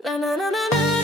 na na na na na.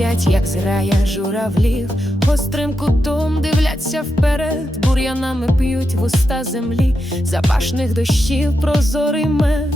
Летять, як зграя журавлів, гострим кутом дивляться вперед, бур'янами п'ють вуста землі, запашних дощів прозорий мед.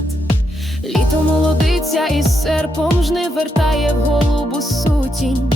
Літо молодиця із серпом жни вертає в голубу сутінь,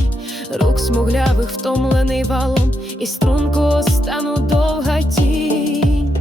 рук смуглявих втомлений валом, і струнку остану довга тінь.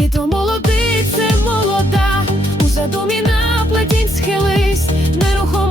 Літо молодице молода, у задумі на плетінь схились, нерухомо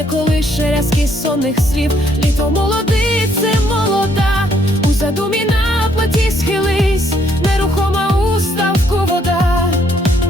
не колише рязки сонних слів, літо молодице молода, у задумі на плеті схились, нерухомо у ставку вода,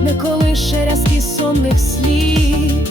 не колише рязки сонних слів.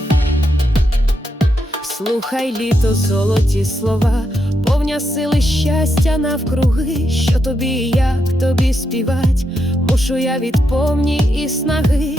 Слухай літо, золоті слова, повня сили щастя навкруги, що тобі як тобі співать, мушу я від повні і снаги.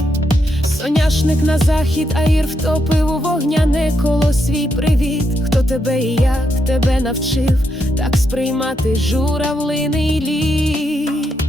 Соняшник на захід, аїр втопив у вогняне коло свій привіт. Хто тебе і як тебе навчив, так сприймати журавлиний літ.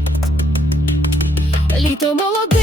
Літо молодице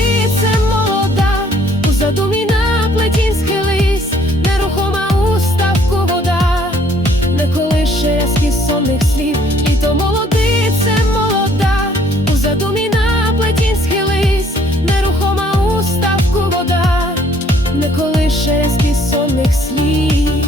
колише сонних слів.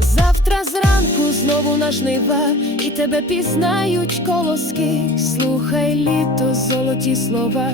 Завтра зранку знову на жнива, і тебе пізнають колоски. Слухай літо, золоті слова,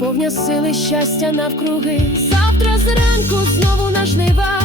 повня сили щастя навкруги. Завтра зранку знову на жнива,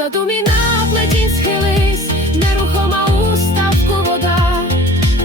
задумі на плетінь схились, нерухома у ставку вода,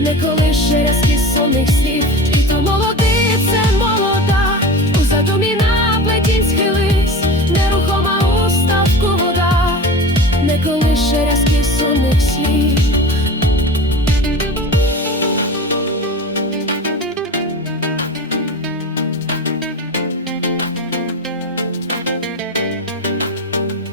не колише рязки сонних слів, і то молоди, це молода, у задумі на плетінь схились, нерухома у ставку вода, не колише рязки сонних слів.